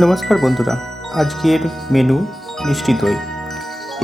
নমস্কার বন্ধুরা, আজকের মেনু মিষ্টি দই।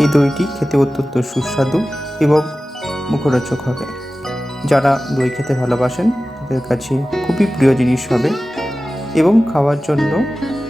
এই দইটি খেতে অত্যন্ত সুস্বাদু এবং মুখরোচক হবে। যারা দই খেতে ভালোবাসেন, তাদের কাছে খুবই প্রিয় জিনিস হবে এবং খাওয়ার জন্য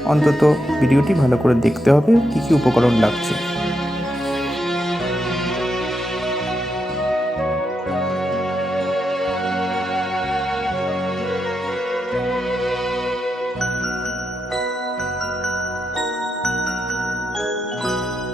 অন্তত ভিডিওটি ভালো করে দেখতে হবে, কী কী উপকরণ লাগছে।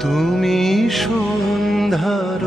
তুমি সন্ধ্যার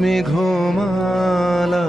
মেঘমালা,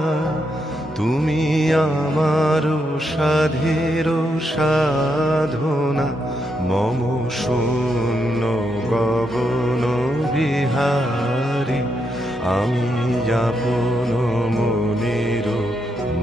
তুমি আমার সাধের সাধনা, মম শূন্য গগন বিহারী, আমি যাপন মনের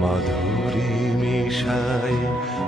মাধুরী মিশাই,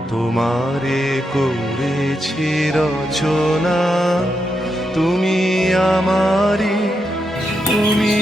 তোমারে করেছি রচনা। তুমি আমারি তুমি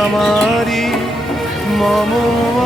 আমারি, মম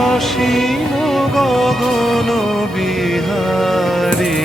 অসীম গগন বিহারে।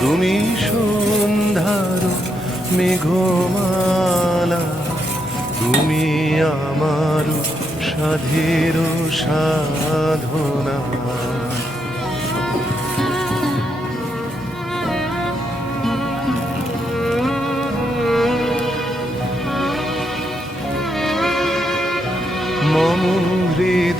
তুমি সন্ধ্যার মেঘমালা, তুমি আমার সাধের সাধনা।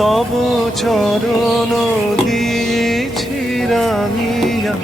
তব চরণ দিয়েছি রাঙিয়া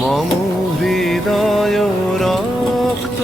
মম হৃদয় রক্ত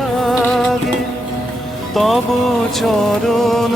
রাগে। তব চরণ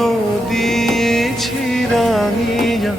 দিয়েছি রাঙিয়া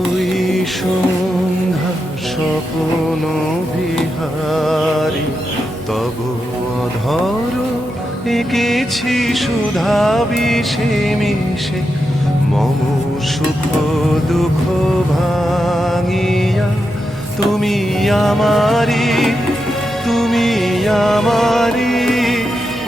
ওই সন্ধ্যা স্বপ্ন বিহারী। তব অধর এঁকেছি সুধা বিষে মিশে। মম সুখ দুঃখ ভাঙিয়া তুমি আমারি তুমি আমারি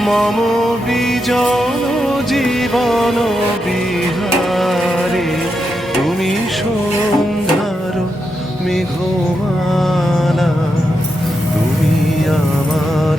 মম বিজন জীবন বিহারে। তুমি সন্ধ্যার মেঘমালা, তুমি আমার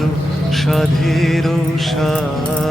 সাধের সাধনা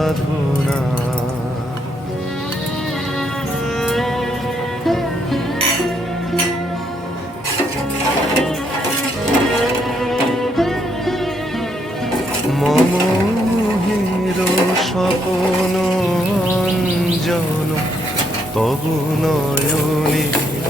তবু নয়নে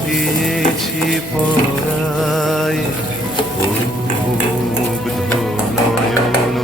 দিয়েছি পরায় নয়ন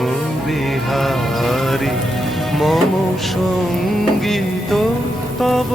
বিহারী মম সংগীত তব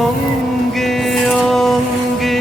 অঙ্গে অঙ্গে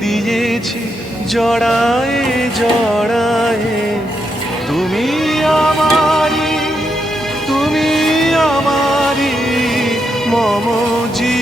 দিয়েছি জড়ায় জড়ায়।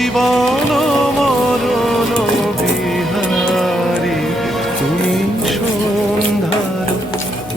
জীবন মরণ বিহারী, তুমি সন্ধ্যার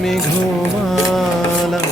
মেঘমালা,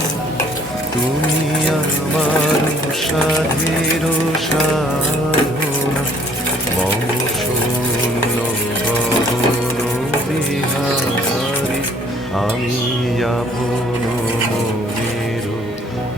তুমি আমার সাধের আমি আপন মনের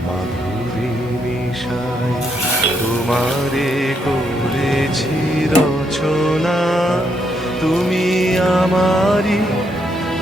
মাধুরী মিশাই তোমারে করেছি রচনা। তুমি আমারি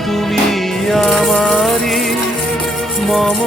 তুমি আমারি মম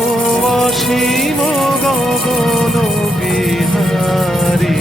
অসীম গগন বিহারী।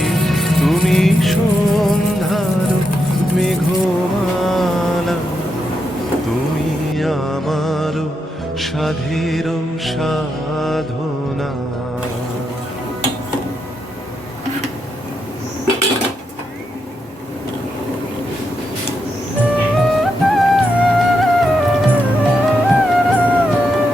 তুমি সন্ধ্যার মেঘমালা। তুমি আমার সাধের সাধনা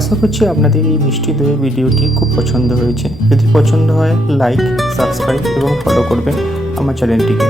আশা করছি আপনাদের এই মিষ্টি দইয়ের ভিডিওটি খুব পছন্দ হয়েছে। যদি পছন্দ হয় লাইক সাবস্ক্রাইব এবং ফলো করবেন আমার চ্যানেলটিকে।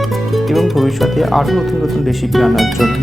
এবং ভবিষ্যতে আরও নতুন নতুন রেসিপি আনার জন্য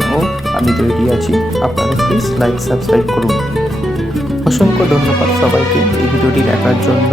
আমি তৈরি আছি। আপনারা প্লিজ লাইক সাবস্ক্রাইব করুন। অসংখ্য ধন্যবাদ সবাইকে এই ভিডিওটি দেখার জন্য।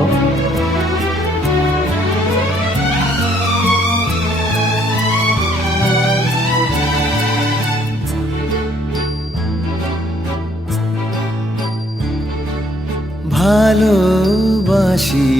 ভালোবাসি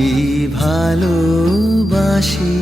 ভালোবাসি।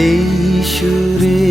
এই সুরে